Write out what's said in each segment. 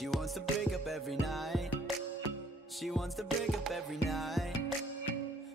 She wants to break up every night. She wants to break up every night.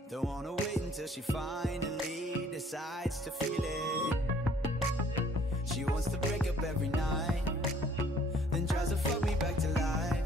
Don't wanna wait until she finally decides to feel it. She wants to break up every night. Then tries to fuck me back to life.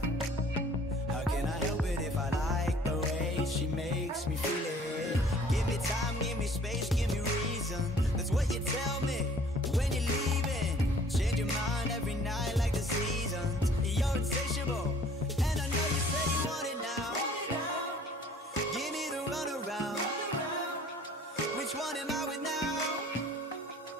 How can I help it if I like the way she makes me feel it? Give me time, give me space, give me reason. That's what you tell me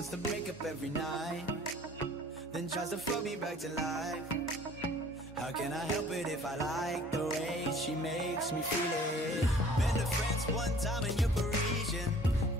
wants to break up every night, then tries to fuck me back to life. How can I help it if I like the way she makes me feel it? Been to France one time and you're Parisian.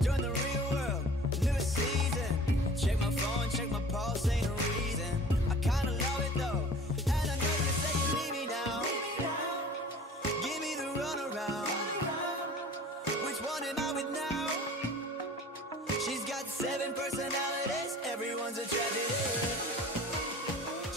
Join the real world, new season. Check my phone, check my pulse, ain't a reason. I kinda love it though, and I know you say you need me now. Give me the runaround. Which one am I with now? She's got seven personalities, everyone's a tragedy.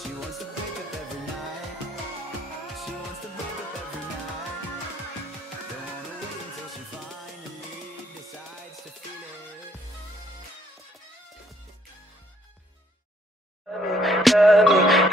She wants to break up every night. She wants to break up every night. Don't wanna wait until she finally decides to feel it.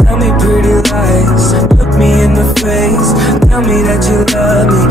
Tell me pretty lies, look me in the face. Tell me that you love me,